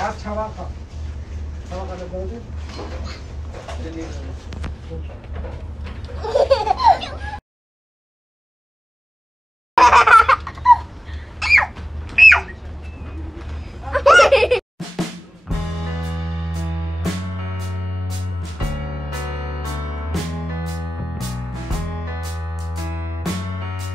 야 차와가 차와가 너 뭐지?